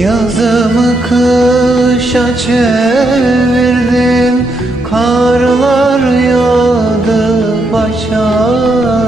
Yazımı kışa çevirdin Karlar yağdı başa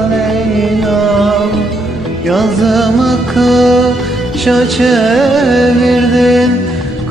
Leyla'm Yazımı kışa çevirdin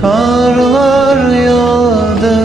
Karlar yağdı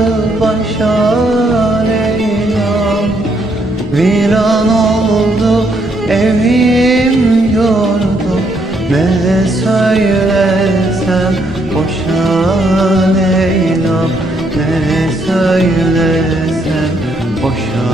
başa Leyla'm Viran oldu evim yurdum Ne söylesem Ne söylesem boşa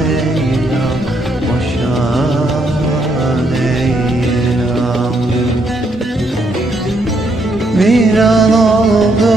Leyla'm Boşa Leyla'm Viran oldu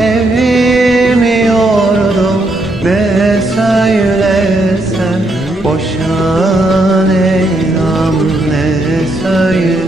evim yurdum Ne söylesem boşa Leyla'm Ne söylesem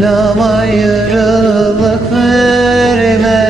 Mevlam ayrılık vermesin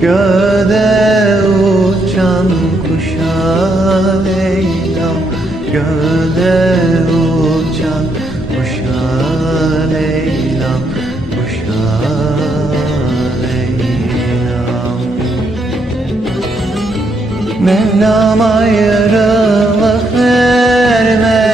Göğde uçan kuşa Leyla'm Göğde uçan kuşa Leyla'm Kuşa Leyla'm Mevlam ayrılık vermesin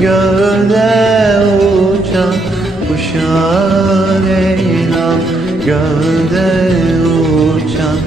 uçan kuşa Leyla'm Gölde uçan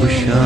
kuşa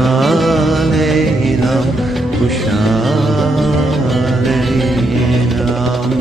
Leyla'm Kuşa Leyla'm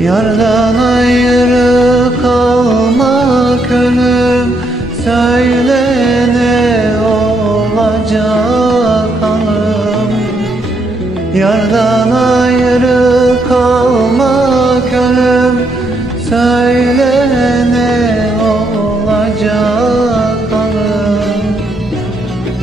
Yardan ayrı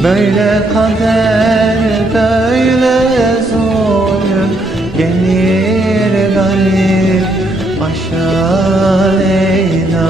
Böyle kader böyle zulüm Gelir garip başa Leyla.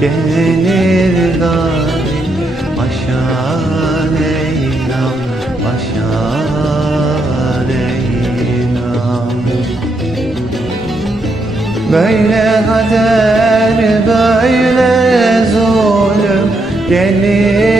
Gelir garip başa Leyla. Başa Leyla. Böyle kader böyle zulüm Gelir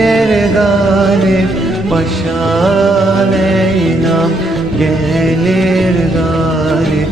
garip başa Leyla'm Gelir garip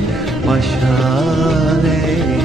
Başa Leyla'm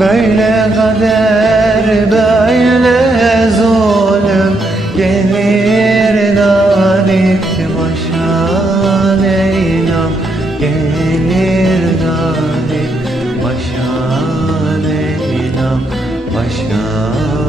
Böyle kader böyle zulüm. Gelir garip başa Leyla'm Başa